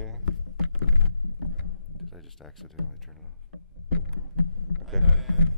Okay. Did I just accidentally turn it off? Hi, Diane.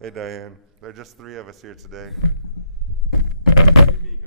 Hey Diane, there are just three of us here today. Indeed.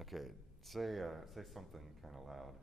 Okay, say uh, say something kind of loud,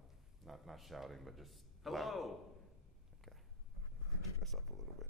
not not shouting, but just loud. Hello. Okay, turn this up a little bit.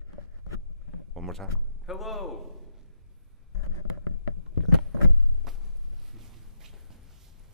One more time. Hello.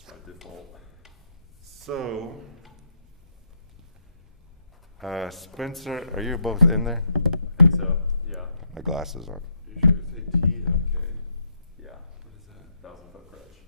By default. So, uh, Spencer, are you both in there? I think so. Yeah. My glasses on. You sure to say TFK? Yeah. What is that? Thousand Foot Krutch.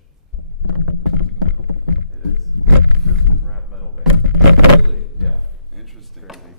It is. Christian rap metal band. Really? Yeah. Interesting. Crazy.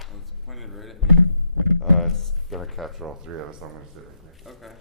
Oh, it's pointed right at me. Uh, it's gonna capture all three of us. I'm gonna sit right there. Okay.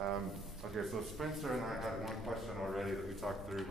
Um, okay, so Spencer and I had one question already that we talked through.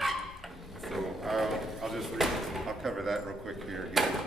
So I'll, I'll just read, I'll cover that real quick here again.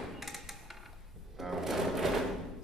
Um,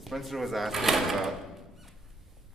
Spencer was asking about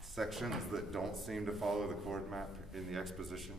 sections that don't seem to follow the chord map in the exposition.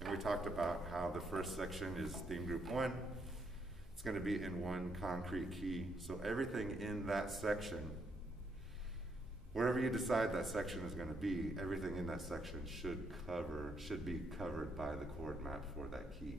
And we talked about how the first section is theme group one. It's gonna be in one concrete key. So everything in that section Wherever you decide that section is gonna be, everything in that section should cover, should be covered by the chord map for that key.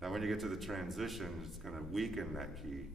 Now, when you get to the transition, it's gonna weaken that key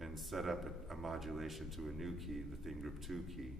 and set up a, a modulation to a new key, the theme group two key.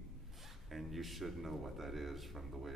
And you should know what that is from the way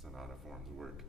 sonata forms work.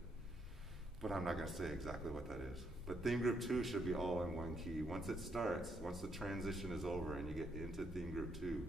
But I'm not gonna say exactly what that is. But theme group two should be all in one key. Once it starts, once the transition is over and you get into theme group two,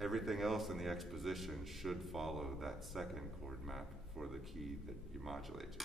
Everything else in the exposition should follow that second chord map for the key that you modulate to.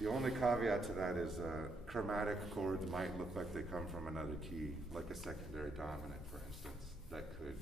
The only caveat to that is uh, chromatic chords might look like they come from another key, like a secondary dominant, for instance. That could,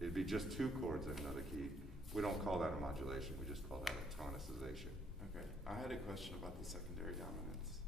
it'd be just two chords in another key. We don't call that a modulation, we just call that a tonicization. Okay. I had a question about the secondary dominants.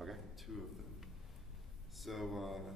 Okay? Two of them. So, uh,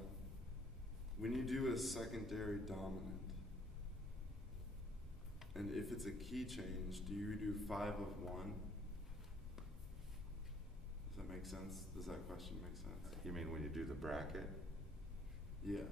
when you do a secondary dominant, and if it's a key change, do you do five of one? Does that make sense? Does that question make sense? You mean when you do the bracket? Yeah.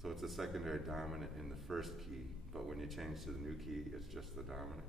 So it's a secondary dominant in the first key, but when you change to the new key, it's just the dominant.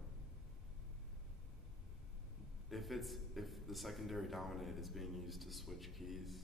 If it's if the secondary dominant is being used to switch keys,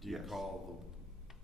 do you Yes. call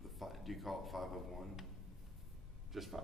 the the fi- do you call it five of one? Just five.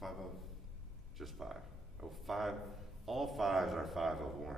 Five of Just five. Oh, five. All fives are five of one.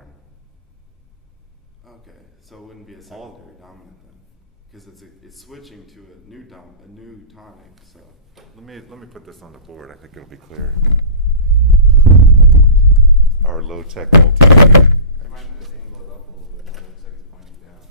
okay, so it wouldn't be a All- secondary dominant then, because it's a, it's switching to a new dom a new tonic. So Let me let me put this on the board. I think it'll be clear. Our low tech multimedia. Angle it up a little bit, so it looks like it's pointing down.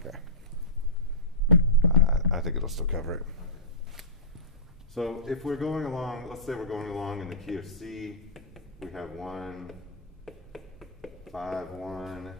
Okay. Uh, I think it'll still cover it. So if we're going along, let's say we're going along in the key of C, we have one, five, one,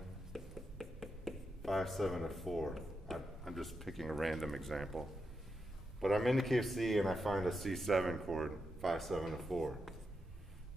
five, seven, a four. I, I'm just picking a random example. But I'm in the key of C and I find a C7 chord, five, seven, a four.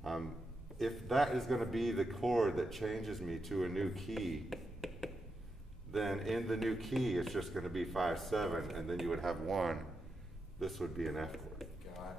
Um, if that is gonna be the chord that changes me to a new key, then in the new key, it's just gonna be five, seven, and then you would have one. This would be an F chord.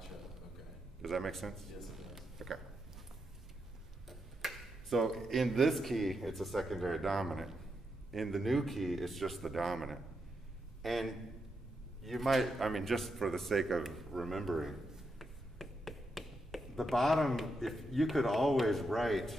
Gotcha. Okay. Does that make sense? Yes, it does. Okay. So in this key, it's a secondary dominant. In the new key, it's just the dominant. And you might, I mean, just for the sake of remembering, the bottom, if you could always write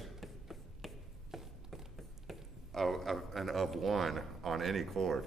a, a- an of one on any chord.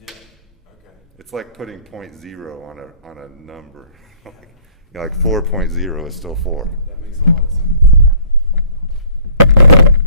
Yeah. Okay. It's like putting point zero on a, on a number. Like, you know, like four point zero is still four. That makes a lot of sense.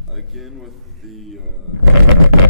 Again, with the, uh,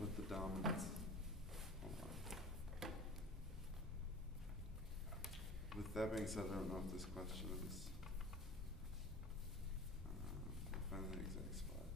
with the dominants. With that being said, I don't know if this question is, uh, I'll find the exact spot.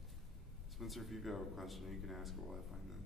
Spencer, if you've got a question, you can ask her while I find this.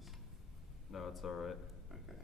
No, it's all right. Okay.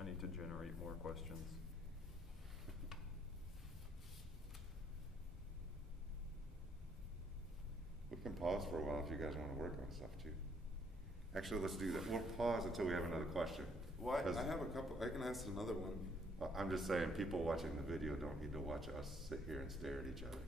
I need to generate more questions. We can pause for a while if you guys want to work on stuff too. Actually, let's do that. We'll pause until we have another question. Well, I, I have a couple. I can ask another one. I'm just saying, people watching the video don't need to watch us sit here and stare at each other.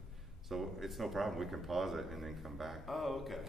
So it's no problem. We can pause it and then come back. Oh, okay.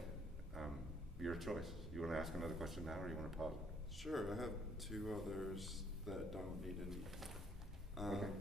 Um, your choice. You want to ask another question now, or you want to pause it? Sure. I have two others that don't need any. Okay. Um,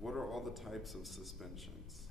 what are all the types of suspensions?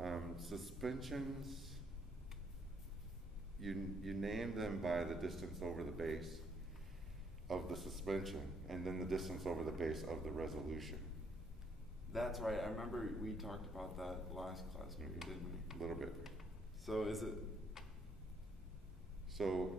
Um, suspensions, you, you name them by the distance over the bass of the suspension, and then the distance over the bass of the resolution. That's right, I remember we talked about that last class meeting, Mhm. didn't we? A little bit. So is it, So,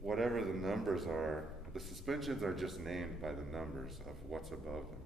whatever the numbers are, the suspensions are just named by the numbers of what's above them.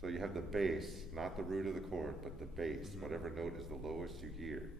So you have the bass, not the root of the chord, but the bass, Mhm. whatever note is the lowest you hear.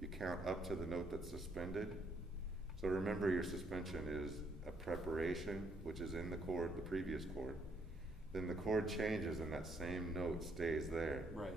You count up to the note that's suspended. So remember your suspension is a preparation, which is in the chord, the previous chord. Then the chord changes and that same note stays there. right,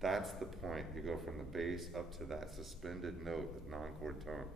That's the point. You go from the bass up to that suspended note, the non-chord tone.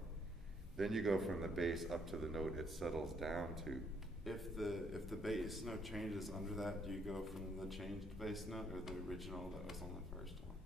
Then you go from the bass up to the note it settles down to. if the, if the bass note changes under that, do you go from the changed bass note or the original that was on the first one?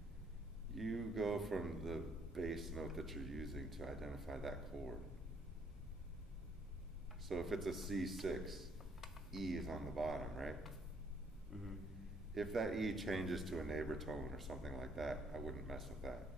You go from the bass note that you're using to identify that chord. So if it's a C6, E is on the bottom, right? Mm-hmm. If that E changes to a neighbor tone or something like that, I wouldn't mess with that.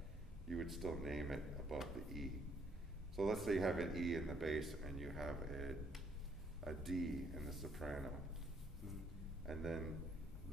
You would still name it above the E. So let's say you have an E in the bass and you have a, a D in the soprano. Mm-hmm. And then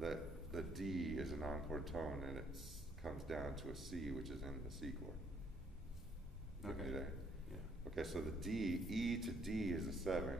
the, the D is a non-chord tone and it comes down to a C, which is in the C chord. Okay. there? Yeah, Okay, so the D, E to D is a seven,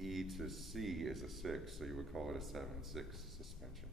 E to C is a six, so you would call it a seven-six suspension.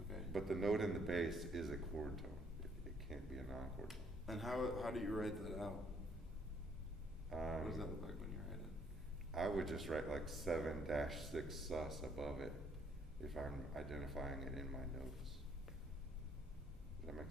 okay. But the note in the bass is a chord tone. It, it can't be a non-chord tone. And how, how do you write that out? Um, What does that look like when you write it? I would just write like seven dash six sus above it if I'm identifying it in my notes. Does that make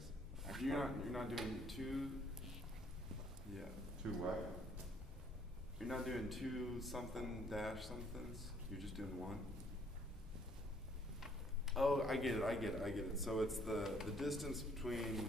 sense? You're not, you're not doing two, yeah, Two what? you're not doing two something dash somethings, you're just doing one? Oh, I get it, I get it, I get it, so it's the, the distance between,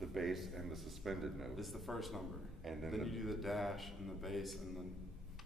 The bass and the suspended note, is the first number. And then Then the you do the dash and the bass and then,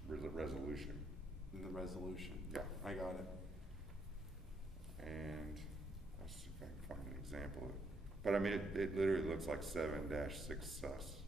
res- resolution. and the resolution. Yeah. I got it. And let's see if I can find an example. But I mean, it, it literally looks like seven dash six sus.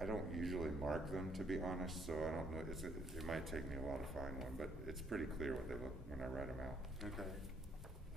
I don't usually mark them, to be honest, so I don't know, it's, it, it might take me a while to find one, but it's pretty clear what they look when I write them out. Okay.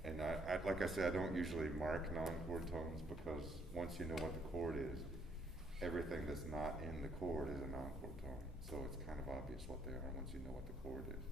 And I, I, like I said, I don't usually mark non-chord tones because once you know what the chord is, everything that's not in the chord is a non-chord tone. So it's kind of obvious what they are once you know what the chord is.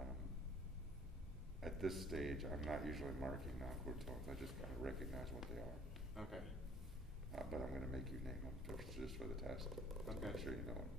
Um, at this stage, I'm not usually marking non-chord tones. I just kind of recognize what they are. Okay. Uh, but I'm going to make you name them just, just for the test. to Okay. Make sure you know them.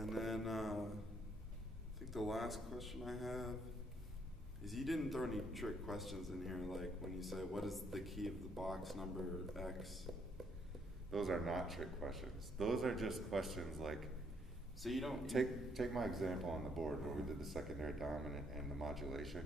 And then, uh, I think the last question I have is you didn't throw any trick questions in here, like when you say, what is the key of the box number X? Those are not trick questions. Those are just questions like, So you don't. Take, take my example on the board where we did the secondary dominant and the modulation.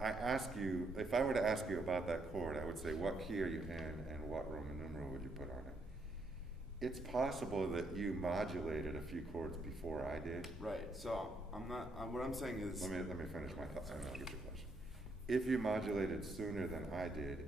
I ask you, if I were to ask you about that chord, I would say, what key are you in and what Roman numeral would you put on it? It's possible that you modulated a few chords before I did. Right, so I'm not, uh, what I'm saying is. Let me, let me finish my thought, and then I'll get your question. If you modulated sooner than I did,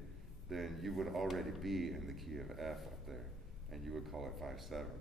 then you would already be in the key of F up there, and you would call it five seven.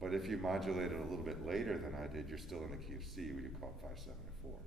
But if you modulated a little bit later than I did, you're still in the key of C, where you call it five seven and four.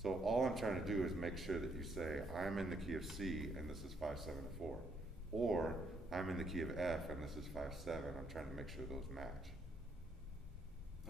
So all I'm trying to do is make sure that you say, I'm in the key of C, and this is five seven and four. Or, I'm in the key of F, and this is five seven, I'm trying to make sure those match.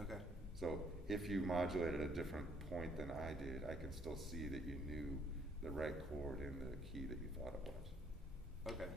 Okay, So if you modulated a different point than I did, I can still see that you knew the right chord in the key that you thought it was. okay.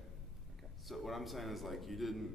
Okay. So what I'm saying is like you didn't.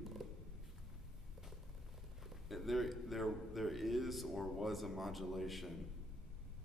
There, there, there is or was a modulation.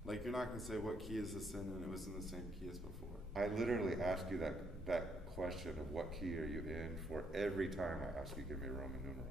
Like, you're not gonna say what key is this in and it was in the same key as before. I literally ask you that, that question of what key are you in for every time I ask you, give me a Roman numeral.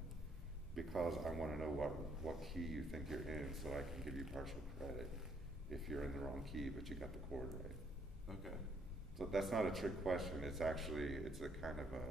Because I wanna know what, what key you think you're in, so I can give you partial credit if you're in the wrong key, but you got the chord right. Okay. So that's not a trick question, it's actually, it's a kind of a,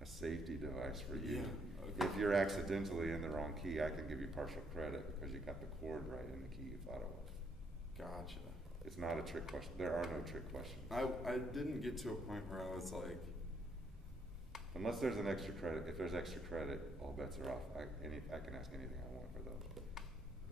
a safety device for you. Yeah, okay. If you're accidentally in the wrong key, I can give you partial credit because you got the chord right in the key you thought it was. Gotcha. It's not a trick question, there are no trick questions. I, I didn't get to a point where I was like, Unless there's an extra credit, if there's extra credit, all bets are off. I, any, I can ask anything I want for those.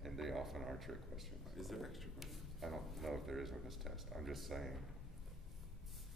And they often are trick questions. is there extra questions? I don't know if there is on this test, I'm just saying.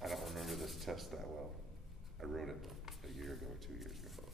I don't remember this test that well. I wrote it a year ago, or two years ago.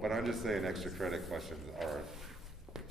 But I'm just saying extra credit questions are,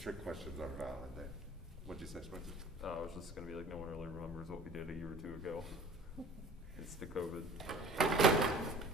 trick questions are valid there. What'd you say, Spencer? Uh, I was just gonna be like, no one really remembers what we did a year or two ago. It's the COVID.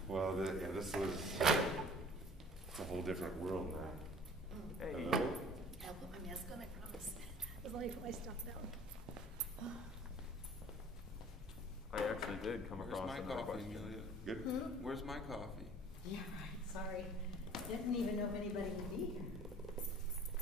Well, the, yeah, this was, it's a whole different world now. Hey. Hello? I'll put my mask on, I promise. As long as I stop down. I actually did come Where's across my another coffee, question. Amelia? Good? Where's my coffee? Yeah, right, sorry. Didn't even know if anybody would be here.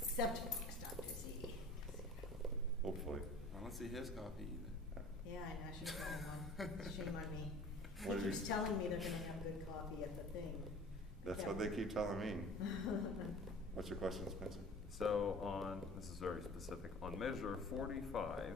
Except, thanks, Dr. Z. Hopefully. I don't see his coffee either. Yeah, I know, I should tell him one. Shame on me. What He did keeps you- telling me they're gonna have good coffee at the thing. That's what they keep telling me. What's your question, Spencer? So on, this is very specific, on measure forty-five,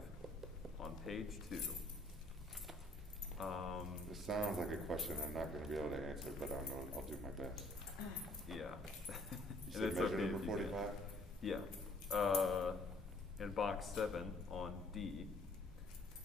on page two, um, This sounds like a question I'm not gonna be able to answer, but I know, I'll do my best. yeah. You And said it's measure okay number if you did. forty-five? Yeah, uh, in box seven on D.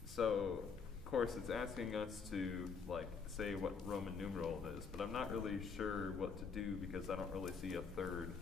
So, of course, it's asking us to like say what Roman numeral it is, but I'm not really sure what to do because I don't really see a third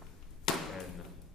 in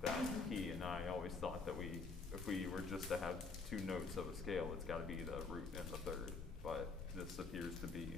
that key, and I always thought that we, if we were just to have two notes of a scale, it's gotta be the root and the third, but this appears to be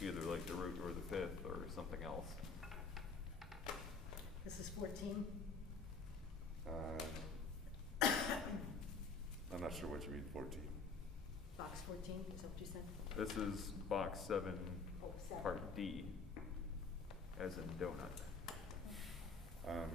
either like the root or the fifth or something else. This is fourteen? Uh, I'm not sure what you mean fourteen. Box fourteen, is that what you said? This is box seven, Oh, seven. part D, as in donut. Um,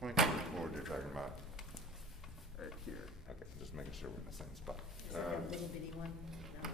point to the chord you're talking about. Right here. Okay, just making sure we're in the same spot. Is that Um, that little bitty one? No.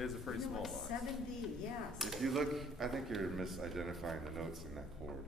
It is a pretty You know small what, box. Seven D, yes. If you look, I think you're misidentifying the notes in that chord.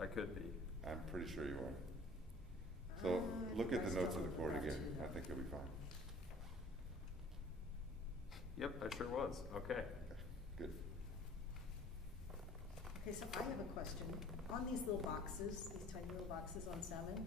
I could be. I'm pretty sure you are. So, look at the notes go of the with chord again, I think you'll be fine. Yep, I sure was. Okay. Okay, good. Okay, so I have a question. On these little boxes, these tiny little boxes on seven,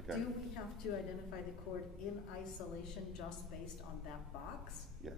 Okay, do we have to identify the chord in isolation just based on that box? yes.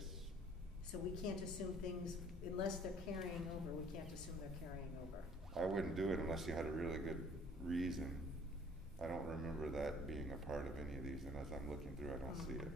So we can't assume things, unless they're carrying over, we can't assume they're carrying over. I wouldn't do it unless you had a really good reason. I don't remember that being a part of any of these, and as I'm looking through, I don't see it.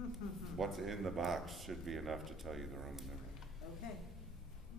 Mm-hmm. What's in the box should be enough to tell you the Roman numeral. Okay,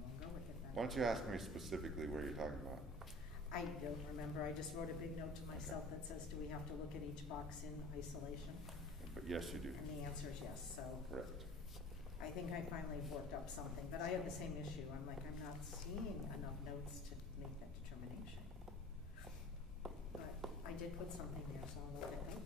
we'll go with it Why then. don't you ask me specifically where you're talking about? I don't remember, I just wrote a big note to myself that says, do we have to look at each box in isolation? But yes, you do, And the answer is yes, so correct. I think I finally worked up something, but I have the same issue. I'm like, I'm not seeing enough notes to make that determination. But I did put something there, so I'll look at it.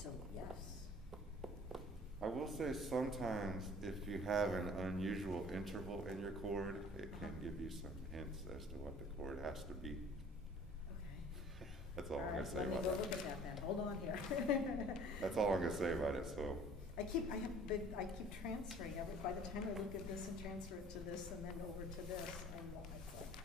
So, yes. I will say sometimes if you have an unusual interval in your chord, it can give you some hints as to what the chord has to be. Okay. That's all I'm gonna say All right, about let me go look at that then. Hold on here. That's all I'm gonna say about it, so. I keep, I have been, I keep transferring every, by the time I look at this and transfer it to this and then over to this, I'm like,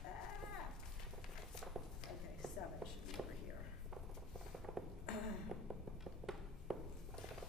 ah. Okay, seven should be over here.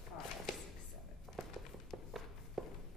Five, six, seven.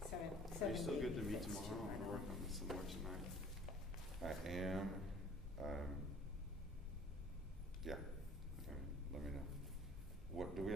Seven, Are seven, you still good to eight meet fits tomorrow? two I'm right gonna work on. on this some more tonight. I am, um, yeah, um, let me know. What, do we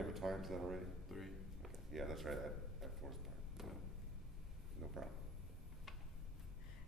have a time set already? Three. Okay, yeah, that's right, at, at Forest Park, Yeah. no problem.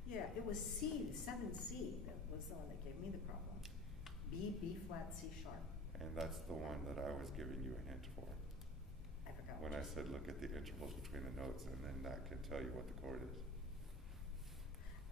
Yeah, it was C, seven C, that was the one that gave me the problem. B, B flat, C sharp. And that's the one that I was giving you a hint for. I forgot. When I said, look at the intervals between the notes, and then that can tell you what the chord is.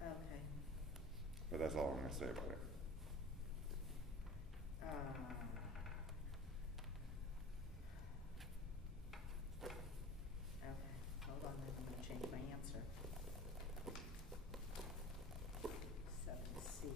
Okay. But that's all I'm gonna say about it. Uh, Okay, hold on, I'm gonna change my answer. Seven C.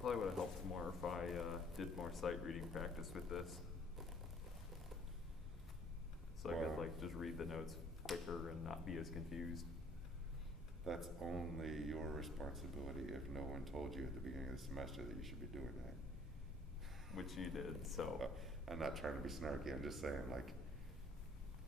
Probably would have helped more if I, uh, did more sight reading practice with this. So I could Wow. like just read the notes quicker and not be as confused. That's only your responsibility if no one told you at the beginning of the semester that you should be doing that. Which you did, so, Uh, I'm not trying to be snarky, I'm just saying, like,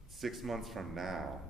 six months from now,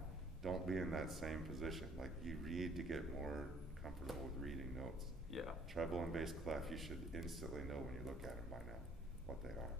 don't be in that same position. Like, you read to get more comfortable with reading notes. yeah, Treble and bass clef, you should instantly know when you look at them by now, what they are.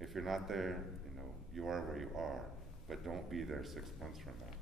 If you're not there, you know, you are where you are, but don't be there six months from now.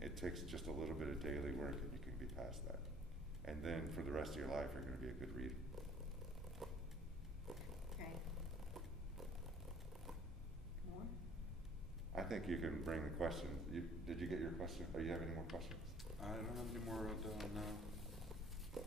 It takes just a little bit of daily work and you can be past that. And then for the rest of your life, you're gonna be a good reader. Okay. More? I think you can bring the questions. You, did you get your question? Or you have any more questions? I don't have any more uh, wrote now.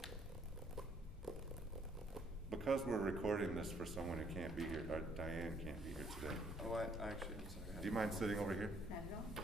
Because we're recording this for someone who can't be here, or Diane can't be here today. Oh, I, actually, I'm sorry. I Do you mind sitting over here? Not at all?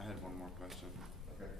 I had one more question. Okay.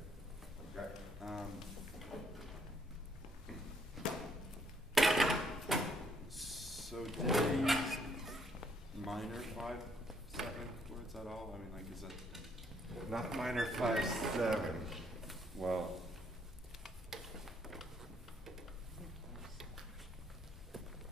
Okay. Um, so did they use minor five, seven chords at all? I mean, like, is it, Not minor five, seven. Well,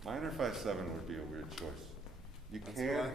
minor five, seven would be a weird choice. You That's can't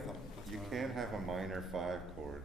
you can thought. have a minor five chord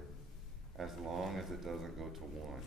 as long as it doesn't go to one.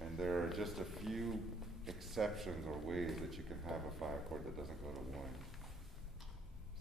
And there are just a few exceptions or ways that you can have a five chord that doesn't go to one.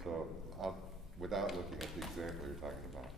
So I'll, without looking at the example you're talking about,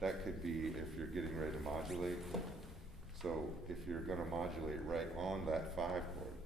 that could be if you're getting ready to modulate. So if you're gonna modulate right on that five chord,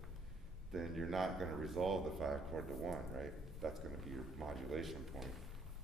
then you're not gonna resolve the five chord to one, right? That's gonna be your modulation point.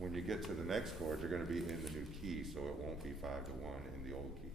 When you get to the next chord, you're gonna be in the new key, so it won't be five to one in the old key.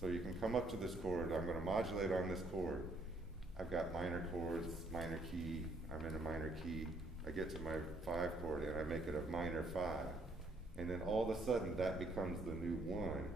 So you can come up to this chord, I'm gonna modulate on this chord. I've got minor chords, minor key, I'm in a minor key. I get to my five chord and I make it a minor five. And then all of a sudden, that becomes the new one.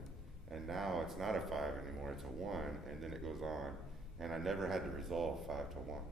And now it's not a five anymore, it's a one, and then it goes on. And I never had to resolve five to one.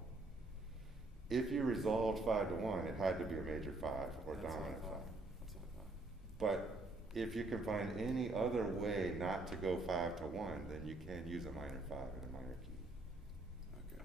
If you resolved five to one, it had to be a major five or That's what I dominant thought. five. That's what I thought. But if you can find any other way not to go five to one, then you can use a minor five and a minor key. Okay.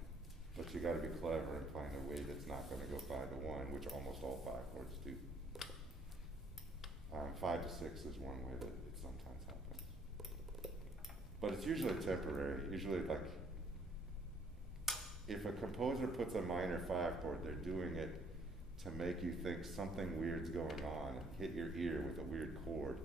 But you gotta be clever and find a way that's not gonna go five to one, which almost all five chords do. Um, five to six is one way that it sometimes happens. But it's usually temporary, usually like, if a composer puts a minor five chord, they're doing it to make you think something weird's going on, hit your ear with a weird chord.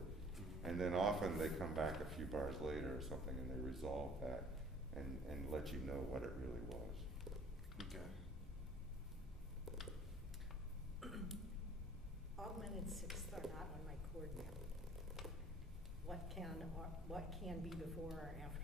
And then often they come back a few bars later or something and they resolve that and, and let you know what it really was. Okay. Augmented sixths are not on my chord map. What can, or what can be before or after an augmented sixth?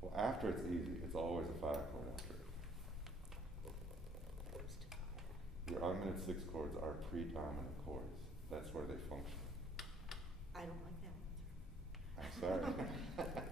Well, after it's easy, it's always a five chord after it. Goes to five. Your augmented six chords are predominant chords. That's where they function. I don't like that answer. I'm sorry.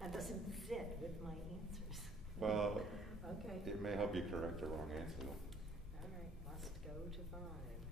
That doesn't fit with my answers. Well, Okay, it may help you correct a wrong answer all right, must go to five.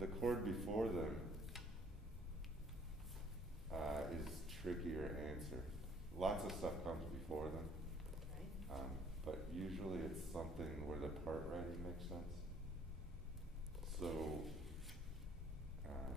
The chord before them uh, is trickier answer. Lots of stuff comes before them, Right? um, but usually it's something where the part writing makes sense. So, uh,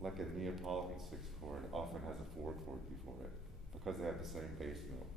like a Neapolitan six chord often has a four chord before it because they have the same bass note.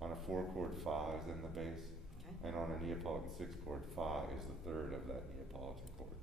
On a four chord, fa is in the bass. Okay. And on a Neapolitan six chord, fa is the third of that Neapolitan chord,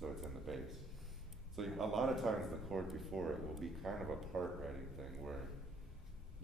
so it's in the bass. So a lot of times the chord before it will be kind of a part writing thing where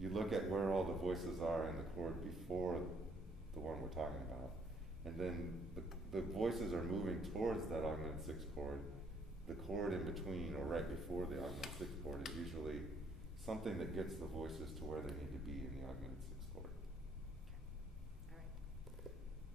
you look at where all the voices are in the chord before the one we're talking about. And then the, the voices are moving towards that augmented sixth chord. The chord in between or right before the augmented sixth chord is usually something that gets the voices to where they need to be in the augmented sixth chord. All right.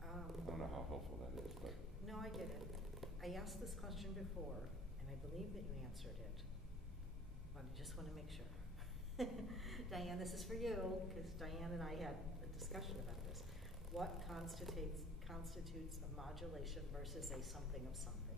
I Um, don't know how helpful that is, but no, I get it. I asked this question before, I believe that you answered it. But I just wanna make sure. Diane, this is for you, because Diane and I had a discussion about this. What constitutes, constitutes a modulation versus a something of something?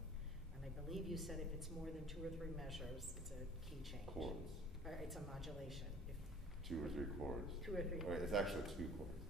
And I believe you said if it's more than two or three measures, it's a key change. chords, Or it's a modulation, if two or three chords. two or three. Wait, it's actually two chords.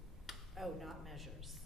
Oh, not measures.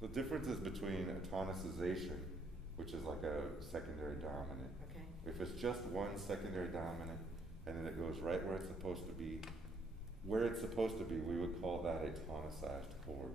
The difference is between a tonicization, which is like a secondary dominant. Okay, If it's just one secondary dominant and then it goes right where it's supposed to be, where it's supposed to be, we would call that a tonicized chord.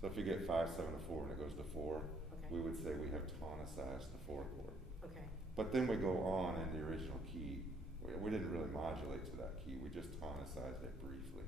So if you get five, seven, to four and it goes to four, we would say we have tonicized the four chord. okay, But then we go on in the original key. We, we didn't really modulate to that key, we just tonicized it briefly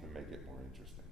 to make it more interesting.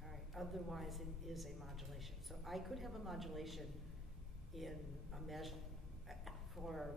All right, otherwise it is a modulation. So I could have a modulation in a measure, uh, for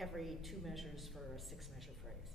every two measures for a six-measure phrase.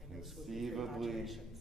And those would be three Conceivably, modulations.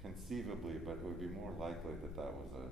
Conceivably, but it would be more likely that that was a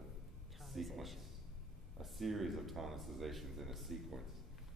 sequence. A series of tonicizations in a sequence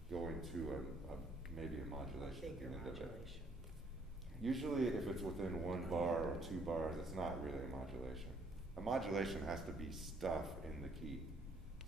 going to a, a, maybe a modulation at the Bigger end of it. modulation. Usually if it's within one bar or two bars, it's not really a modulation. A modulation has to be stuff in the key.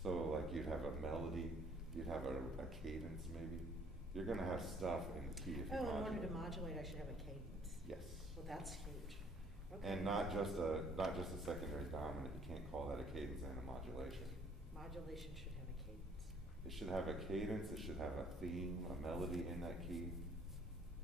So like you'd have a melody, you'd have a, a cadence maybe. You're gonna have stuff in the key if you Oh, in order modulate. to modulate, I should have a cadence. Yes. Well, that's huge. Okay. And not just a, not just a secondary dominant, you can't call that a cadence and a modulation. Modulation should have a cadence. It should have a cadence, it should have a theme, a melody in that key.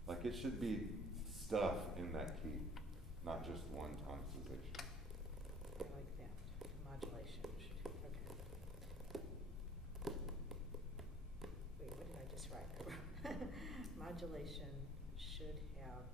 Like it should be stuff in that key, not just one tonicization. I like that. Modulation should, okay. Wait, what did I just write? Modulation should have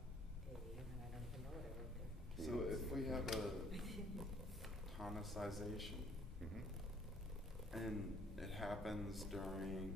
a, and I don't even know what I wrote there. So if we have a tonicization Mhm. and it happens during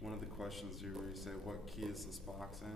one of the questions you where you say, what key is this box in?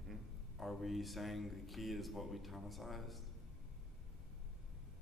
Mhm. Are we saying the key is what we tonicized?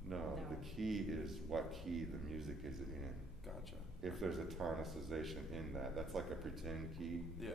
No, the key is what key the music is in. Gotcha. If there's a tonicization in that, that's like a pretend key, Yeah,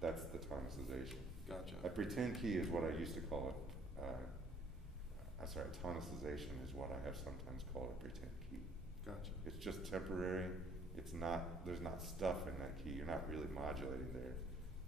that's the tonicization. gotcha. A pretend key is what I used to call it, uh, I'm sorry, tonicization is what I have sometimes called a pretend key. Gotcha. It's just temporary, it's not, there's not stuff in that key, you're not really modulating there.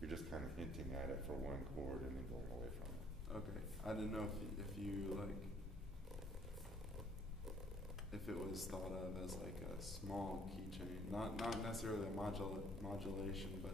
You're just kind of hinting at it for one chord and then going away from it. Okay, I didn't know if you, if you like, if it was thought of as like a small key change, not, not necessarily a modula- modulation, but,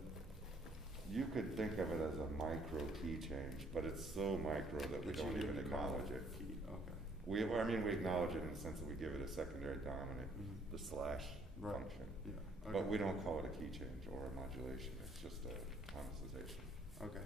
You could think of it as a micro key change, but it's so micro that we you don't even call acknowledge it. Key, okay. We, I mean, we acknowledge it in the sense that we give it a secondary dominant, Mhm. the slash Right. function. Yeah, But we don't call it a key change or a modulation, it's just a tonicization. Okay,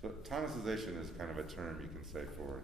So tonicization is kind of a term you can say for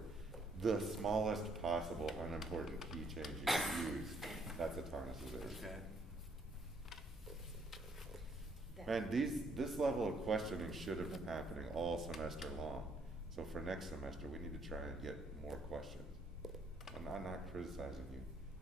the smallest possible unimportant key change you can use, that's a tonicization. okay. That- And these, this level of questioning should have been happening all semester long. So for next semester, we need to try and get more questions. I'm not, not criticizing you,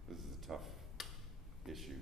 this is a tough issue.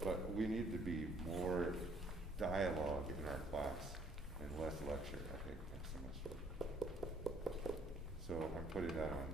But we need to be more dialogue in our class and less lecture, I think, next semester. So I'm putting that on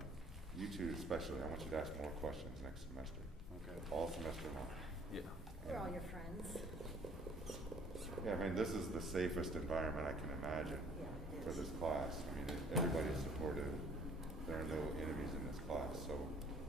you two especially, I want you to ask more questions next semester, Okay. all semester long. Yeah. We're all your friends. Yeah, I mean, this is the safest environment I can imagine Yeah, it for is. this class. I mean, it- everybody's supportive. There are no enemies in this class, so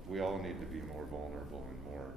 we all need to be more vulnerable and more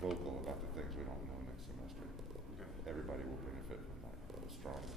vocal about the things we don't know next semester. Okay. Everybody will benefit from that strongly.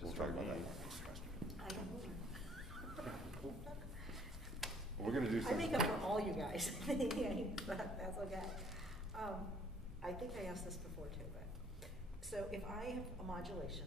We'll Just talk for about that me. more next semester. I don't know. We're gonna do I make up for all you guys, but that's okay. Um, I think I asked this before too, but, so if I have a modulation,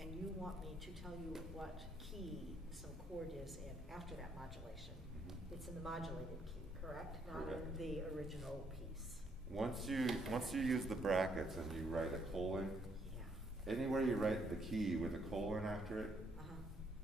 and you want me to tell you what key some chord is in after that modulation, Mhm. it's in the modulated key, correct? Not in the original piece. Once you, once you use the brackets and you write a colon, Yeah. anywhere you write the key with a colon after it,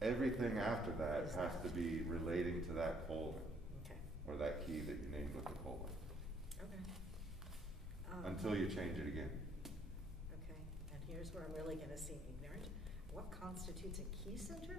everything after that has to be relating to that colon, okay, or that key that you named with the colon, okay. Um, until you change it again. Okay, and here's where I'm really gonna seem ignorant. What constitutes a key center?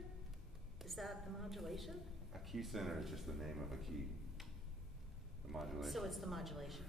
Is that the modulation? A key center is just the name of a key, the modulation. So it's the modulation,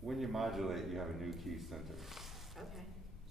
When you modulate, you have a new key center. okay.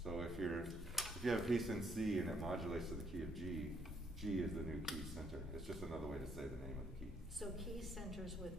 So if you're, if you have a piece in C and it modulates to the key of G, G is the new key center. It's just another way to say the name of the key. So key centers with,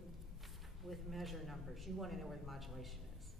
with measure numbers, you wanna know where the modulation is?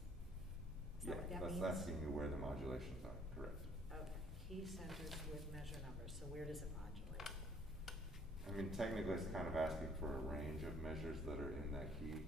Is Yeah, that what that that's means? asking you where the modulations are, correct. Okay, key centers with measure numbers, so where does it modulate? I mean, technically, it's kind of asking for a range of measures that are in that key.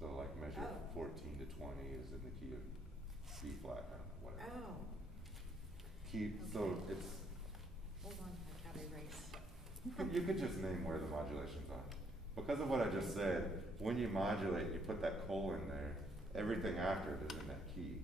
So like measure Oh. fourteen to twenty is in the key of B flat, I don't know, whatever. Oh, Key, so it's, hold on, You could- just name where the modulations are. Because of what I just said, when you modulate, you put that colon there, everything after it is in that key.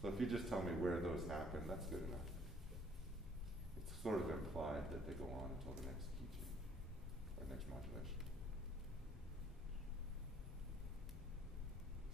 So if you just tell me where those happen, that's good enough. It's sort of implied that they go on until the next key change, or next modulation.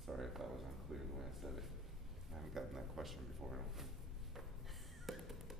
Sorry if that was unclear the way I said it. I haven't gotten that question before, think.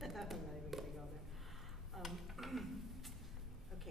I'm not even gonna go there. Um,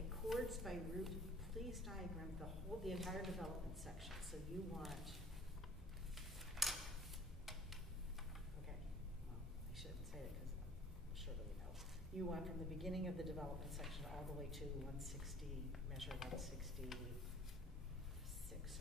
Okay, chords by root, please diagram the whole, the entire development section, so you want. Okay, well, I shouldn't say it, cause I'm sure that we know. You want from the beginning of the development section all the way to one sixty, measure one sixty-six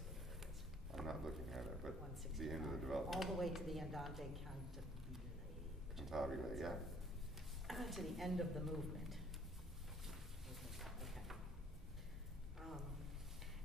or whatever it is. I'm not looking at it, but the end of the sixty-five, all the way to the andante cantabile. Cantabile, yeah. To the end of the movement. Okay. Um,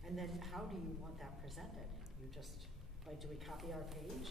And then how do you want that presented? You just, like, do we copy our page?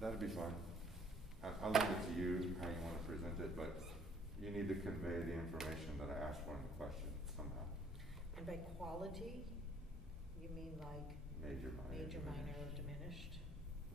That'd be fine. I, I'll leave it to you how you wanna present it, but you need to convey the information that I asked for in the question somehow. And by quality, you mean like Major, minor. major, minor, diminished. diminished?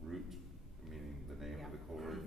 Root, meaning the name of Yeah. the chord,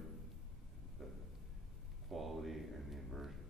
the quality and the inversion.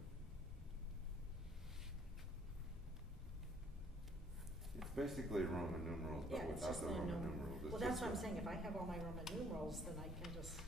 It's basically Roman numerals, but Yeah, it's without just the the Roman num- numerals. It's Well, that's just what I'm a- saying, if I have all my Roman numerals, then I can just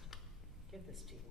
give this to you.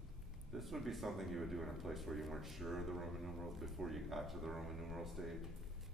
This would be something you would do in a place where you weren't sure of the Roman numerals before you got to the Roman numeral stage.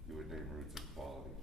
You would name roots and qualities.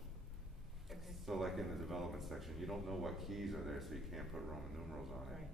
Okay. So like in the development section, you don't know what keys are there, so you can't put Roman numerals on it. Right.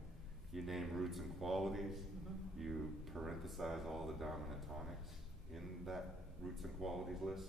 You name roots and qualities, Mhm. you parenthesize all the dominant tonics in that roots and qualities list.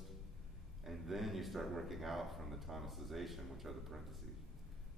And then you start working out from the tonicization, which are the parentheses.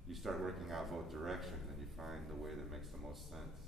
You start working out both directions and you find the way that makes the most sense.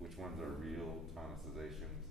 Which ones are real tonicizations,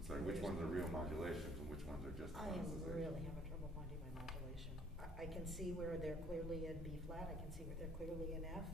I'm sorry, which ones are real modulations and which ones are just I am really having trouble finding my modulation. I, I can see where they're clearly in B flat, I can see where they're clearly in F,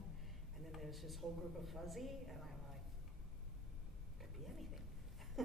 and then there's this whole group of fuzzy, and I'm like, could be anything.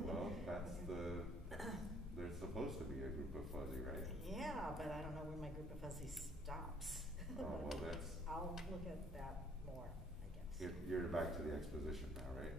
Well, that's the, there's supposed to be a group of fuzzy, right? Yeah, but I don't know where my group of fuzzy stops. Oh, well, that's, I'll look at that more, I guess. you're, you're back to the exposition now, right?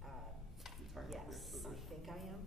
Uh, You're talking about the yes, I think I am.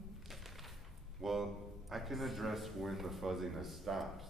Well, I can address when the fuzziness stops.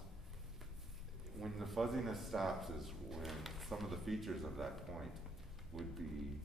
When the fuzziness stops is when some of the features of that point would be,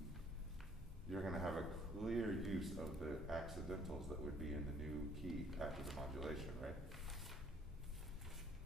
you're gonna have a clear use of the accidentals that would be in the new key after the modulation, right?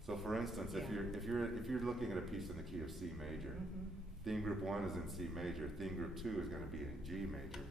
So for instance, if Yeah. you're, if you're, if you're looking at a piece in the key of C major, Mhm. Theme group one is in C major, theme group two is gonna be in G major.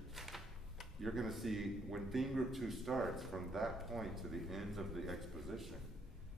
You're gonna see, when theme group two starts, from that point to the end of the exposition,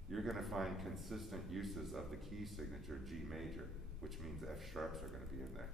you're gonna find consistent uses of the key signature G major, which means F sharps are gonna be in there.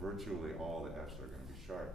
Virtually all the Fs are gonna be sharp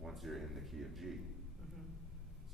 once you're in the key of G. Mhm.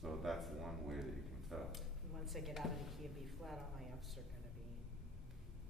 So that's one way that you can tell. And Once I get out of the key of B flat, all my Fs are gonna be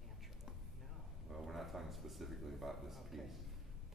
natural, no. Well, we're not talking specifically about this Okay. piece,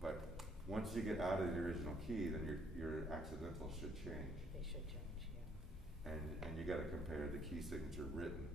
but Once you get out of the original key, then your, your accidental should change. They should change, yeah. And, and you gotta compare the key signature written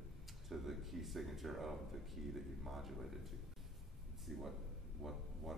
to the key signature of the key that you've modulated to. And see what, what, what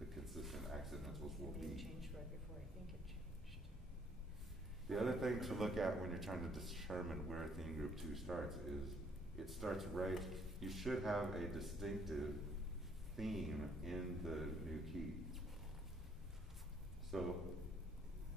the consistent accidentals will be. changed right before I think it changed. The other thing to look at when you're trying to determine where theme group two starts is, it starts right, you should have a distinctive theme in the new key. So,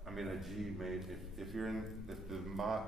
I mean, a G made, if, if you're in, if the mo,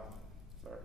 sorry,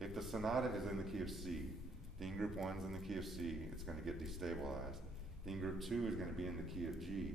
if the sonata is in the key of C, theme group one's in the key of C, it's gonna get destabilized. Group two is gonna be in the key of G,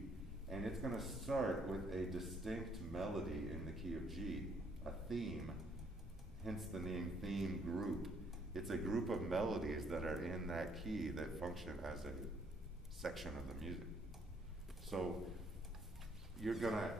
and it's gonna start with a distinct melody in the key of G, a theme, hence the name theme group. It's a group of melodies that are in that key that function as a section of the music. So, you're gonna,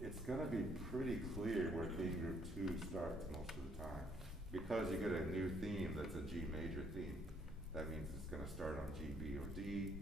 it's gonna be pretty clear where theme group two starts most of the time. Because you get a new theme that's a G major theme, that means it's gonna start on G, B, or D,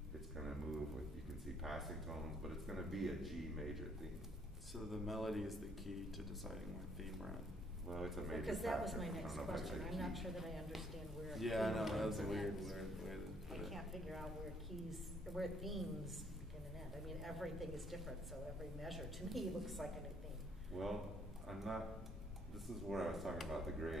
it's gonna move with, you can see passing tones, but it's gonna be a G major theme. So the melody is the key to deciding what theme we're in. Well, it's a major Because that was factor. my I next don't know if I question, say I'm not key. sure that I understand where. Yeah, I know, that was a begins weird, ends. weird way to I put it. can't figure out where keys, where themes begin and end. I mean, everything is different, so every measure to me looks like a new theme. Well, I'm not, this is where I was talking about the gray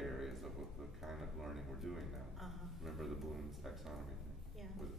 areas of what the kind of learning we're doing now. Uh-huh, Remember the Bloom's taxonomy thing? yeah. Was,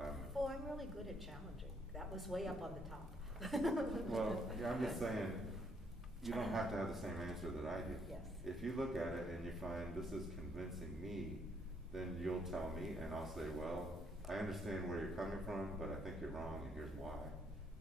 um, Oh, I'm really good at challenging. That was way up on the top. well, yeah, I'm just saying, you don't have to have the same answer that I do. Yes. If you look at it and you find this is convincing me, then you'll tell me and I'll say, well, I understand where you're coming from, but I think you're wrong and here's why.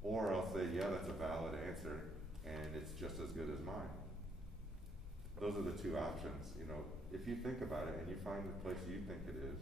Or I'll say, yeah, that's a valid answer and it's just as good as mine. Those are the two options, you know, if you think about it and you find the place you think it is,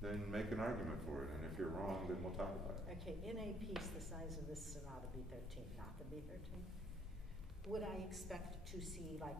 then make an argument for it, and if you're wrong, then we'll talk about it. Okay, in a piece the size of this Sonata B thirteen, not the B thirteen, would I expect to see like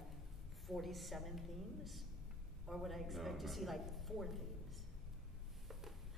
forty-seven themes? Or would I expect to no, see no. like four themes?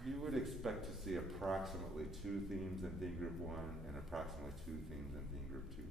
You would expect to see approximately two themes in theme group one and approximately two themes in theme group two.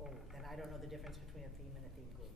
Oh, then I don't know the difference between a theme and a theme group.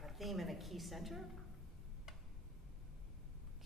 A theme and a key center,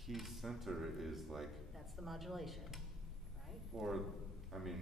Key center is like, that's the modulation, right? or, I mean,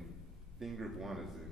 theme group one is in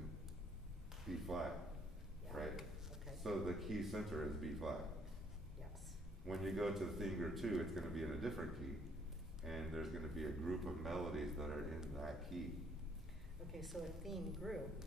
B flat, Yeah. right? Okay, So the key center is B flat. yes, When you go to theme group two, it's gonna be in a different key, and there's gonna be a group of melodies that are in that key. okay, so a theme group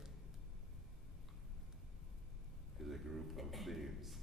Is a group of themes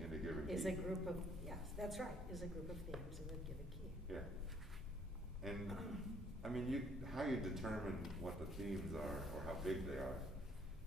in a given key. is a group of, yes, that's right, is a group of themes in a given key. Yeah. And, I mean, you, how you determine what the themes are or how big they are.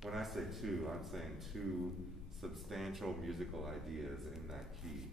When I say two, I'm saying two substantial musical ideas in that key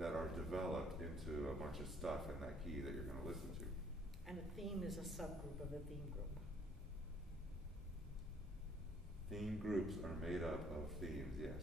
that are developed into a bunch of stuff in that key that you're gonna listen to. And a theme is a subgroup of a theme group. Theme groups are made up of themes, yes.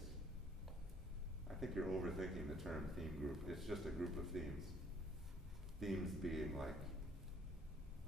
I think you're overthinking the term theme group. It's just a group of themes. Themes being like,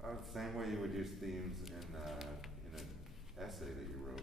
uh, same way you would use themes in, uh, in an essay that you wrote.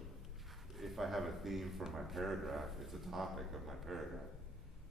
If I have a theme for my paragraph, it's a topic of my paragraph.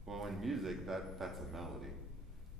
Well, in music, that, that's a melody.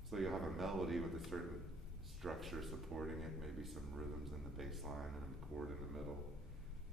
So you'll have a melody with a certain structure supporting it, maybe some rhythms in the bass line and a chord in the middle.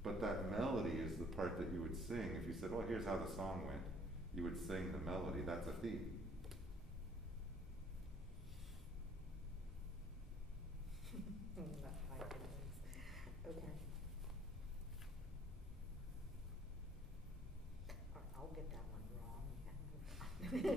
But that melody is the part that you would sing. If you said, well, here's how the song went, you would sing the melody. That's a theme. Not five minutes. Okay. All right, I'll get that one wrong and move on. 'Cause I can't. Your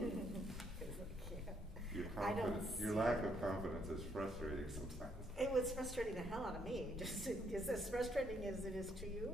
I don't confidence, your see lack it. of confidence is frustrating sometimes. It was frustrating the hell out of me, just, is as frustrating as it is to you?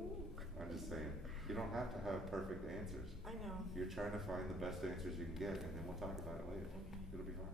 I'm just saying, you don't have to have perfect answers. I know. You're trying to find the best answers you can get, and then we'll talk about it later. Okay. It'll be fine.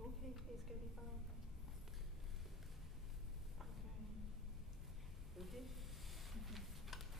Okay, it's gonna be fine. Okay. Okay.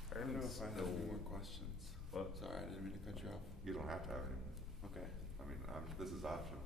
I don't know if I have any more questions. What? Sorry, I didn't mean to cut you off. You don't have to have any. Okay. I mean, I'm, this is optional.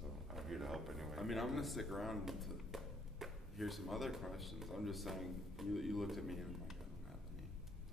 So I'm here to help anyway. I mean, I'm gonna stick around to hear some other questions. I'm just saying, you, you looked at me and I'm like, oh, I don't have any.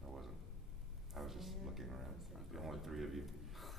I wasn't. I was just Yeah. looking around. The only three of you.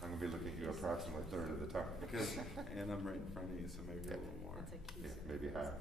I'm gonna be looking at you approximately a third of the time. Because, and I'm right in front of you, so maybe a little more. That's a key Yeah, maybe half.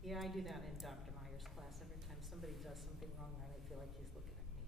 Yeah, I do that in Dr. Meyer's class. Every time somebody does something wrong, I feel like he's looking at me.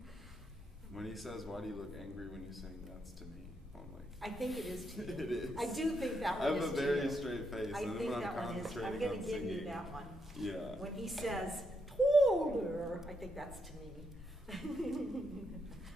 When he says, why do you look angry when you're saying that's to me? I'm like. I think it is to you. It is. I do think that one I one have is a to very you. straight face, I and think I'm that one is, I'm gonna on give you that one. Yeah. When he says, taller, I think that's to me.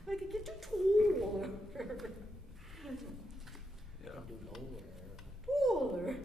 I could get you taller. Yeah. Taller.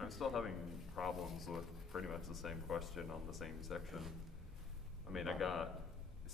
I'm still having problems with pretty much the same question on the same section. I mean, I got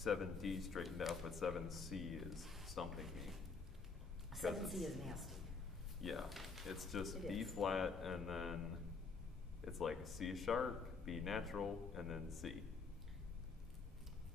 seven D straightened out, but seven C is stumping me. because Seven C it's- is nasty. Yeah, it's just It B is. flat and then it's like C sharp, B natural, and then C.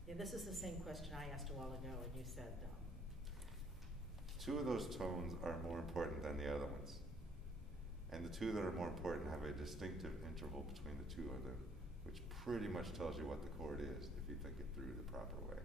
Yeah, this is the same question I asked a while ago, and you said, um, Two of those tones are more important than the other ones. And the two that are more important have a distinctive interval between the two of them, which pretty much tells you what the chord is if you think it through the proper way.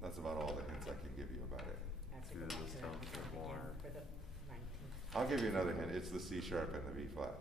That's about all the hints I can give you about it. that's a Two good of one those to tones write are down more- for the nineteenth. I'll give you another hint. It's the C sharp and the B flat.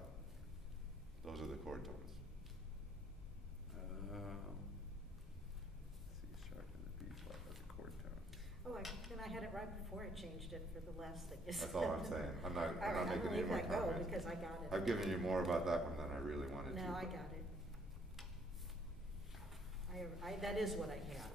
Those are the chord tones. Um, C sharp and the B flat are the chord tones. Oh, I, then I had it right before I changed it for the last thing you said. That's all I'm saying. I'm not, All I'm not right, making I'm any gonna more leave that go comments. because I got it. I've given you more about that one than I really wanted to. No, I but- got it. I, I, that is what I had.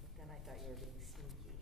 But then I thought you were being sneaky.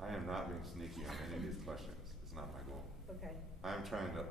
I am not being sneaky on any of these questions. It's not my goal. Okay, I'm trying to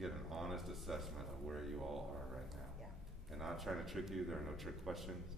get an honest assessment of where you all are right now. yeah. And not trying to trick you, there are no trick questions.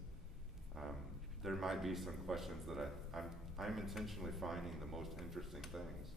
Um, there might be some questions that I, I'm, I'm intentionally finding the most interesting things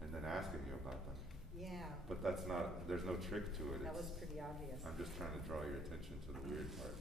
and then asking you about them. Yeah, But that's not, there's no trick to it. that was It's- pretty obvious. I'm just trying to draw your attention to the weird part.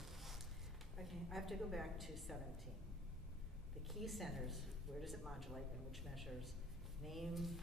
Okay, I have to go back to seventeen. The key centers, where does it modulate and which measures? Name,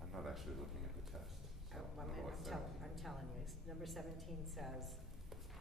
I'm not actually looking at the test, so uh, I well, don't know I'm what's telling. I'm telling you, it's- number seventeen says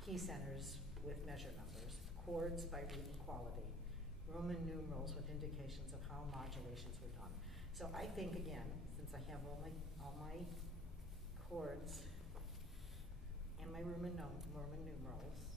key centers with measure numbers, chords by and quality, Roman numerals with indications of how modulations were done. So I think, again, since I have all my, all my chords and my Roman num- Roman numerals,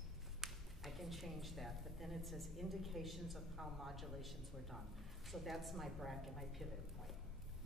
I can change that, but then it says indications of how modulations were done. So that's my bracket, my pivot point.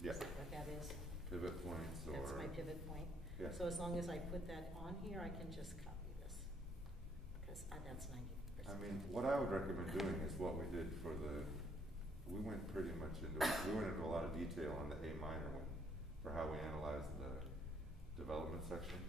Yeah, Is that what that is? pivot points or. That's my pivot point? Yeah. So as long as I put that on here, I can just copy this, because uh, that's ninety percent. I mean, what I would recommend doing is what we did for the, we went pretty much into, we went into a lot of detail on the A minor one for how we analyzed the development section.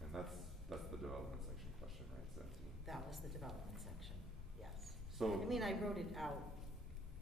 And that's, that's the development section question, right, seventeen? That was the development section, yes. So, I mean, I wrote it out,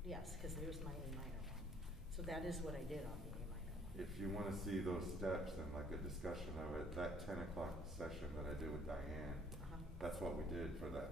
yes, because there's my A minor one. So that is what I did on the A minor one. if you wanna see those steps and like a discussion of it, that ten o'clock session that I did with Diane, Uh-huh, that's what we did for that,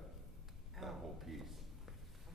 that Oh. whole piece.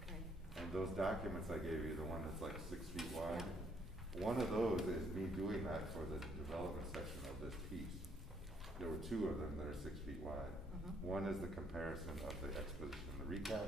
okay, And those documents I gave you, the one that's like six feet wide, one of those is me doing that for the development section of this piece. There were two of them that are six feet wide. mhm, One is the comparison of the exposition and the recap,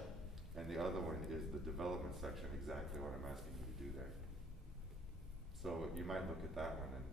and the other one is the development section, exactly what I'm asking you to do there. So you might look at that one and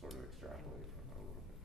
sort of extrapolate from it a little bit.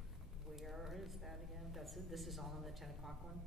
where is that again? That's, it- this is all in the ten o'clock one?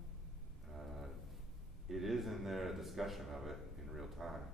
Uh, It is in there, a discussion of it in real time,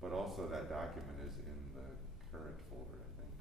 but also that document is in the current folder, I think.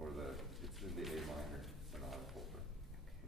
Or the, it's in the A minor sonata folder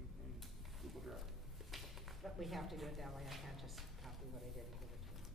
in, in Google Drive. But we have to do it that way, I can't just copy what I did and give it to you.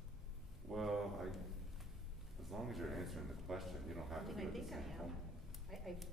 Well, I, as long as you're answering the question, you don't have to mean, I do it think the I same am. way. I, I've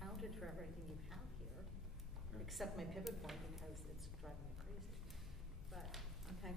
counted for everything you have here, Yeah. except my pivot point because it's driving me crazy. But, okay,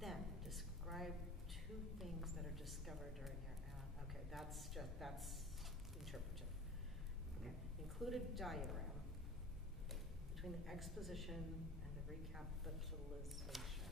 then describe two things that are discovered during your, uh, okay, that's just, that's interpretive. Okay, include a diagram between the exposition recapitalization.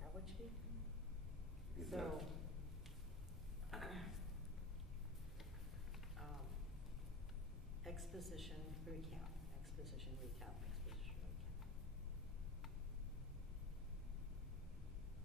That what you need? So. that- exposition, recap, exposition, recap, exposition, recap.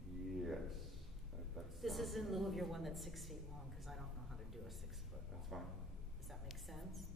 Yes, that, that's. This is in lieu of your one that's six feet long, cause I don't know how to do a six foot That's wall. fine. Does that make sense?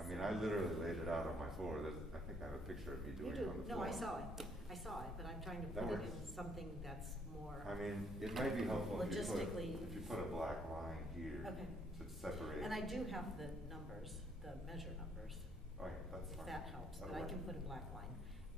I mean, I literally laid it out on my floor, there's, I think I have a picture of me You doing do, it on the no, floor. I saw it, I saw it, but I'm trying to That put it in something that's more, I mean, it might be helpful if you put, Logistically- if you put a black line here okay. to separate. And I do have the numbers, the measure numbers, Oh, yeah, that's if fine. that helps, but That'll I work. can put a black line.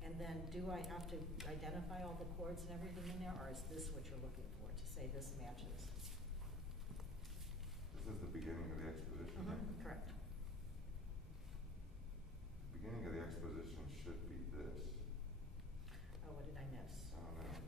And then, do I have to identify all the chords and everything in there, or is this what you're looking for, to say this matches? This is the beginning of the exposition, right? Mhm, Correct. Beginning of the exposition should be this, Oh, what did I miss? I don't know.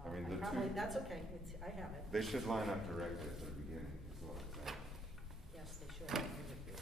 Well, mean, the probably, two- that's okay, it's, I have it. They should line up directly at the beginning, is what I'm saying. Yes, they should. I agree with you.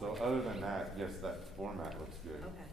So other than that, yes, that format looks good. Okay,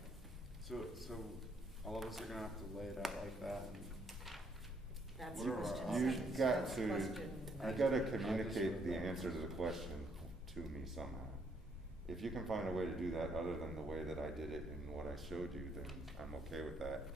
So, so all of us are gonna have to lay it out like that and that's What are our question options? You've got That's to, question I gotta communicate the answer to the question to me somehow. If you can find a way to do that other than the way that I did it and what I showed you, then I'm okay with that.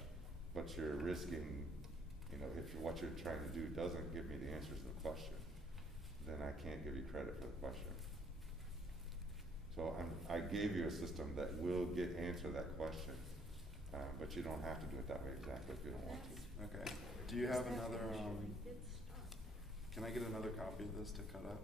But you're risking, you know, if what you're trying to do doesn't give me the answers to the question, then I can't give you credit for the question. So I'm, I gave you a system that will get, answer that question, uh, but you don't have to do it that way exactly if you don't want to. Okay, do you have another, um, can I get another copy of this to cut up?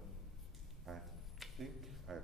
I think I,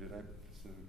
did I, send-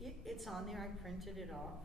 It, it's on there, I printed it off.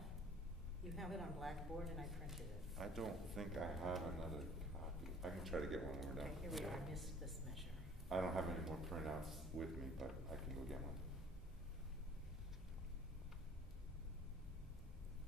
You have it on Blackboard and I printed it. I don't think I have another copy. I can try to get one more we're Okay, done. here we are, I missed this measure. I don't have any more printouts with me, but I can go get one.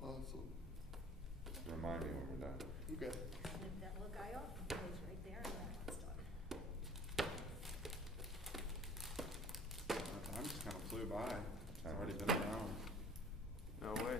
Awesome. Remind me when we're done. Okay. Snip that little guy off, it goes right there and that one's done. Time just kinda flew by, it's already been an hour, No way.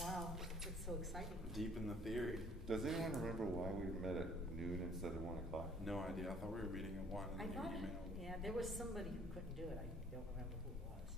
Wow, it's so exciting. deep in the theory. Does anyone remember why we met at noon instead of one o'clock? No idea, I thought we were meeting at one I thought, you yeah, there was somebody who couldn't do it, I don't remember who it was,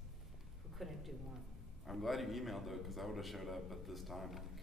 who couldn't do one. I'm glad you emailed though, cause I would've showed up at this time, like,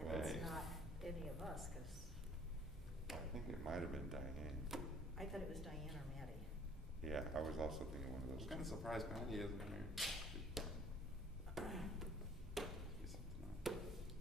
And it's Right. not any of us, cause I think it might have been Diane. I thought it was Diane or Maddie. Yeah, I was also thinking one of I those. was kinda two. surprised Patty isn't here. Be something else.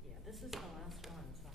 Yeah, this is the last one, so.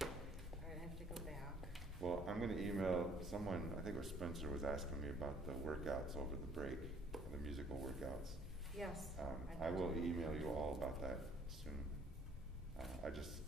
Alright, I have to go back. Well, I'm gonna email someone, I think it was Spencer was asking me about the workouts over the break, the musical workouts. Yes. Um, I I will email you all about that soon. Uh, I just,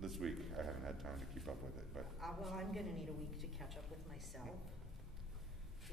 this week, I haven't had time to keep up with it, but, Uh, well, I'm gonna need a week to catch up with myself.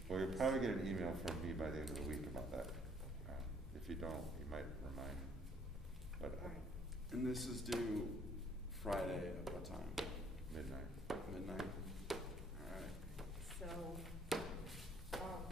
Well, you'll probably get an email from me by the end of the week about that. Uh, If you don't, you might remind me. But uh, Alright, And this is due Friday at what time? midnight. Midnight? Alright, so, um,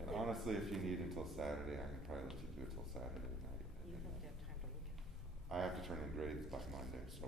And honestly, if you need until Saturday, I can probably let you do it till Saturday night. at you midnight. don't have time to look at it. I have to turn in grades by Monday, so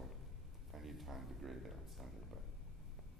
I need time to grade that on Sunday, but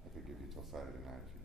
I could give you till Saturday night if you need. okay,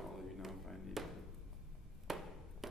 I'll let you know if I need it.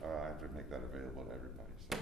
Uh, I have to make that available to everybody, so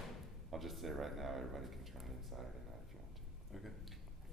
I'll just say right now, everybody can turn it in Saturday night if you want to. Okay,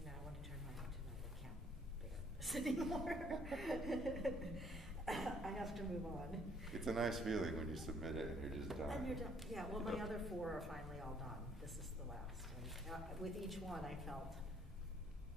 No, I wanna turn mine into not account bear anymore. I have to move on. It's a nice feeling when you submit it and you're just done. And you're done, yeah, well, my Yep. other four are finally all done, this is the last, and, uh, with each one, I felt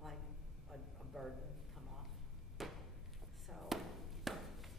like a, a burden come off. So,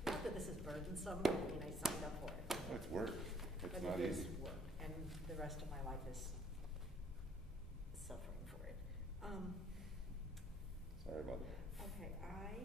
not that this is burdensome, mean, I signed up for it. It's work, it's But not it is easy. work, and the rest of my life is suffering for it. Um, Sorry about that. okay, I,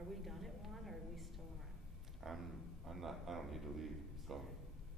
are we done at one, or are we still around? I'm, I'm not, I don't need to leave, so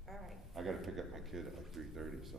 All right, I gotta pick up my kid at like three thirty, so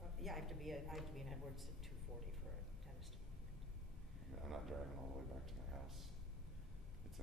Uh, yeah, I have to be, at- I have to be in Edwards at two forty for a dentist appointment. I'm not driving all the way back to my house. It's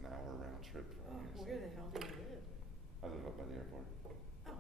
an hour round trip Oh, so- where the hell do you live? I live up by the airport. Oh.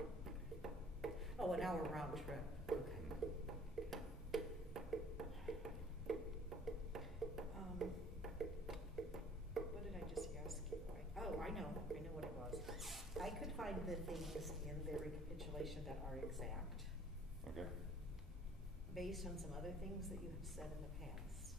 Oh, an hour round trip, okay. Um, what did I just ask you? I- Oh, I know, I know what it was. I could find the things in the recapitulation that are exact, Okay, based on some other things that you have said in the past.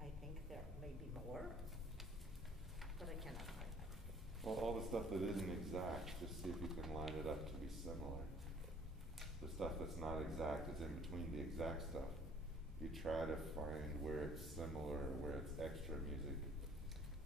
I think there may be more, but I cannot find them. well, all the stuff that isn't exact, just see if you can line it up to be similar. The stuff that's not exact is in between the exact stuff. You try to find where it's similar, where it's extra music.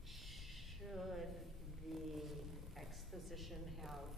Should the exposition have,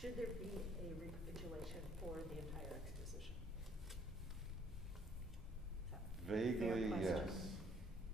should there be a recapitulation for the entire exposition? So, fair Vaguely, question. yes.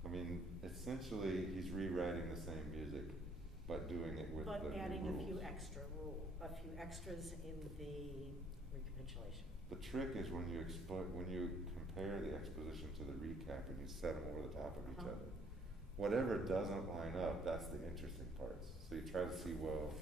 I mean, essentially, he's rewriting the same music, but doing it with the But new adding a few rules. extra rule, a few extras in the recapitulation. The trick is when you expo, when you compare the exposition to the recap and you set them over the top of each Uh-huh. other. Whatever doesn't line up, that's the interesting parts. So you try to see, well,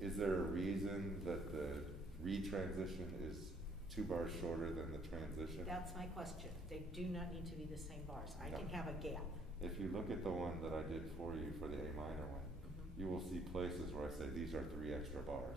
is there a reason that the retransition is two bars shorter than the transition? That's my question. They do not need to be the same bars. I No. can have a gap. If you look at the one that I did for you for the A minor one, Mhm. you will see places where I say, these are three extra bars.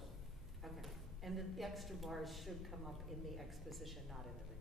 Okay, and the extra bars should come up in the exposition, not in the re,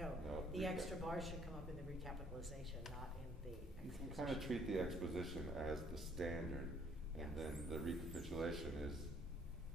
no, No, the recap. extra bars should come up in the recapitalization, not in the You can kind of treat the exposition as the standard, and then the recapitulation is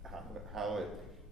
how, how it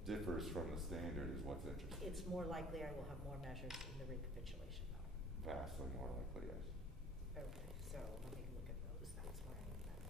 differs from the standard is what's interesting. It's more likely I will have more measures in the recapitulation though. Vastly more likely, yes. Okay, so let me look at those, that's where I need that.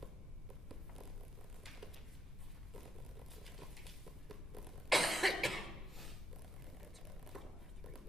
That's what I left off, three,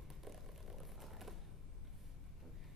four, five. Okay.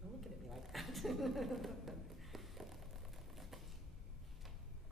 Don't look at me like that.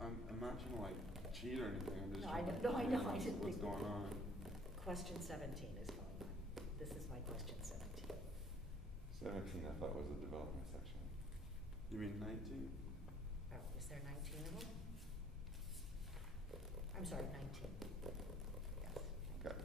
I'm, I'm not trying to like cheat or anything, I'm just No, I trying to. know- no, I know, I what's- didn't What's think- going on? Question seventeen is going on. This is my question seventeen. Seventeen, I thought was the development section. You mean nineteen? Oh, is there nineteen of them? I'm sorry, nineteen. Yes. Okay.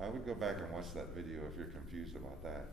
I would go back and watch that video if you're confused about that.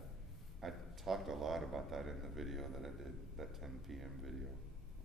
I talked a lot about that in the video that I did, that ten PM video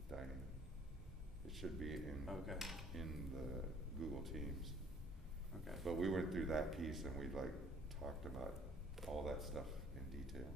with Diane. It should be in, Okay, in the Google Teams. okay. But we went through that piece and we like talked about all that stuff in detail.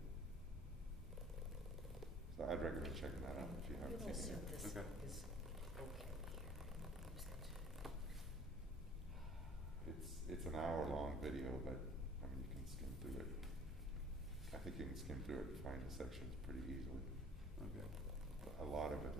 So I'd recommend checking that out if you I'm haven't gonna seen assume it. this Okay. is okay here. It's, it's an hour long video, but, I mean, you can skim through it. I think you can skim through it and find the sections pretty easily. Okay. A lot of it is screen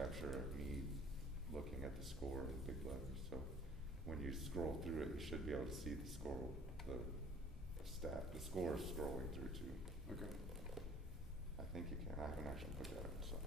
capture of me looking at the score in big letters, so when you scroll through it, you should be able to see the score, the the stat, the score is scrolling through too. Okay. I think you can, I haven't actually looked at it myself.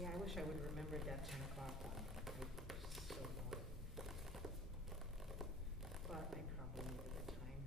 Yeah, I wish I would remembered that ten o'clock one. I so want it. But I probably needed the time.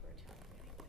For a time anyway.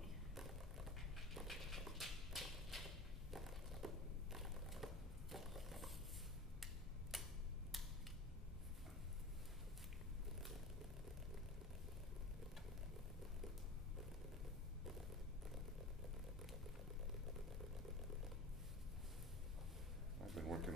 I've been working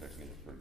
on this technique for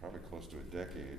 probably close to a decade.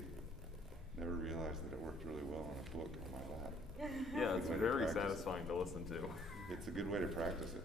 Never realized that it worked really well on a book on my lap. Yeah, it's Good way to very practice. satisfying to listen to. It's a good way to practice it.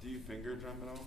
Do you finger drum at all?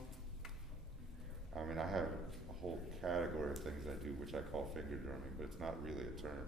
I mean, I have a whole category of things I do, which I call finger drumming, but it's not really a term.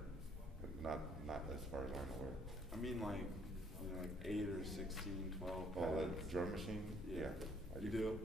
Not, not as far as I'm aware. I mean like, you know, like eight or sixteen, twelve. Oh, the pads. drum machine? Yeah. I You do?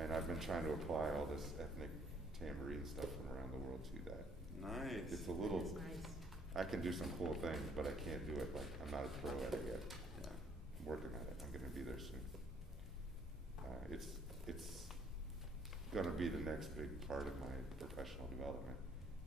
And I've been trying to apply all this ethnic tambourine stuff from around the world to that. Nice. It's a little, It's nice. I can do some cool things, but I can't do it like, I'm not a pro at it yet. Yeah. I'm working at it. I'm gonna be there soon. Uh, it's, it's gonna be the next big part of my professional development,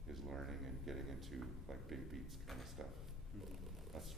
is learning and getting into like big beats kind of stuff. Mhm. That's,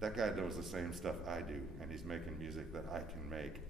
that guy knows the same stuff I do, and he's making music that I can make.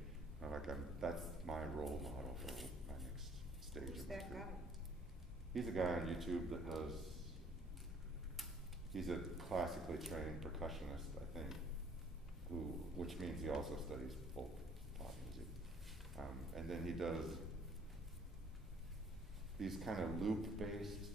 I'm like, I'm, that's my role model for my next stage Who's him that through. guy? He's a guy on YouTube that does, he's a classically trained percussionist, I think, who, which means he also studies folk pop music. Um, and then he does these kind of loop-based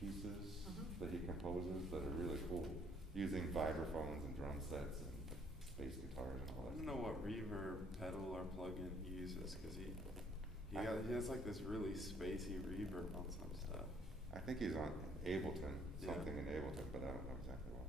pieces Mhm. that he composes that are really cool, using vibraphones and drum sets and bass guitars and all that. I don't know what reverb pedal or plugin he uses, cause he, he got, he has like this really spacey reverb on some stuff. I think he's on Ableton, Yeah. something in Ableton, but I don't know exactly what.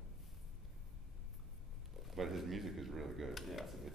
But his music is really good. Yeah. It's,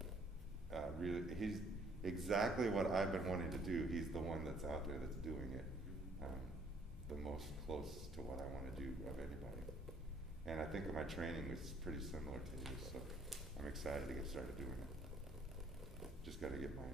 it's, uh, really, he's exactly what I've been wanting to do. He's the one that's out there that's doing it. Um, the most close to what I wanna do of anybody. And I think my training was pretty similar to his, so I'm excited to get started doing it. Just gotta get my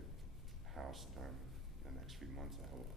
house done in the next few months, I hope.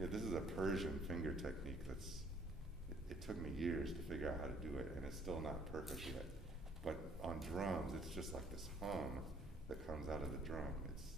Yeah, this is a Persian finger technique that's, it, it took me years to figure out how to do it, and it's still not perfect yet. But on drums, it's just like this hum that comes out of the drum. It's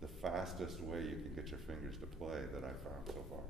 the fastest way you can get your fingers to play that I've found so far.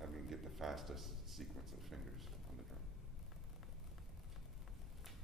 You can, I mean, get the fastest sequence of fingers on the drum.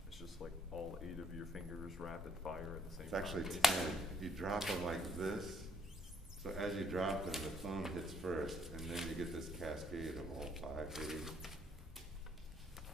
It's just like all eight of your fingers rapid fire at the same time. It's time. actually ten. You drop them like this. So as you drop them, the thumb hits first, and then you get this cascade of all five eight.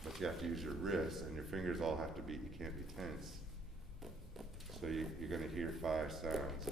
But you have to use your wrists, and your fingers all have to be, you can't be tense. So you, you're gonna hear five sounds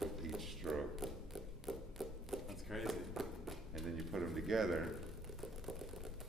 with each stroke. That's crazy. And then you put them together,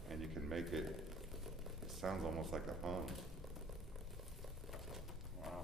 and you can make it, it sounds almost like a hum. Wow.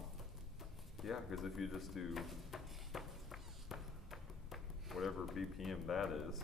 Yeah, because if you just do whatever BPM that is,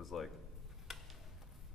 it's like,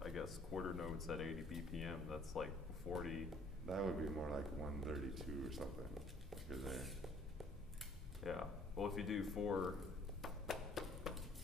I guess quarter notes at 80 BPM. That's like 40. That would be more like one thirty-two or something, you're there. Yeah. Well, if you do four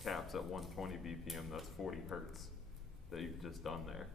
caps at 120 BPM, that's 40 hertz that you've just done there.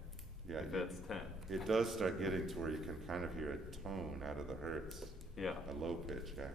Yeah, If you- it's 10. It does start getting to where you can kind of hear a tone out of the hertz, Yeah. a low pitch, yeah.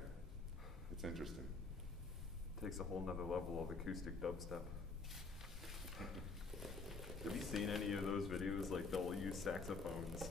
It's interesting. Takes a whole nother level of acoustic dubstep. Have you seen any of those videos? Like they'll use saxophones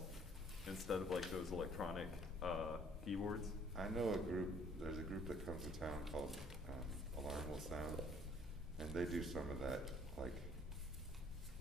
instead of like those electronic uh, keyboards. I know a group, there's a group that comes to town called um, Alarm Will Sound, and they do some of that, like,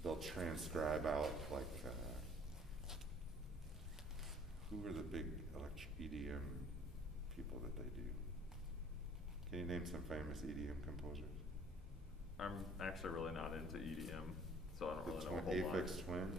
they'll transcribe out, like, uh, who are the big elect- EDM people that they do? Can you name some famous EDM composers? I'm actually really not into EDM, so I don't The really know a Twin- whole lot. Aphex Twin?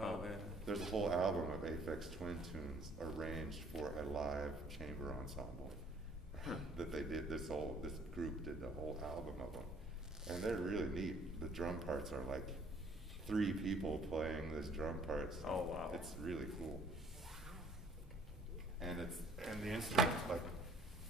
Oh, yeah. There's a whole album of Aphex Twin tunes arranged for a live chamber ensemble that they did. This whole this group did the whole album of them, and they're really neat. The drum parts are like three people playing this drum parts. Oh, wow. It's really cool, and it's and the instruments like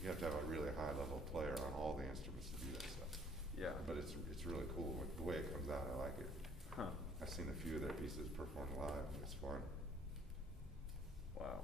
you have to have a really high level player on all the instruments to do that stuff. Yeah. But it's it's really cool with the way it comes out. I like it. Huh. I've seen a few of their pieces performed live. and It's fun. Wow.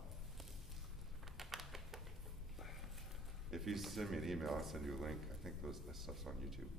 If you send me an email, I'll send you a link. I think those, that stuff's on YouTube.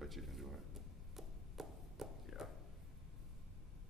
Bet you can do it. Yeah.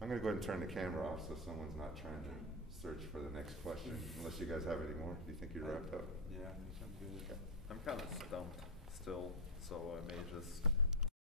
I'm gonna go ahead and turn the camera off so someone's not trying to search for the next question, unless you guys have any more. Do you think you're wrapped up? Yeah, I think I'm good. I'm kind of stumped still, so I may just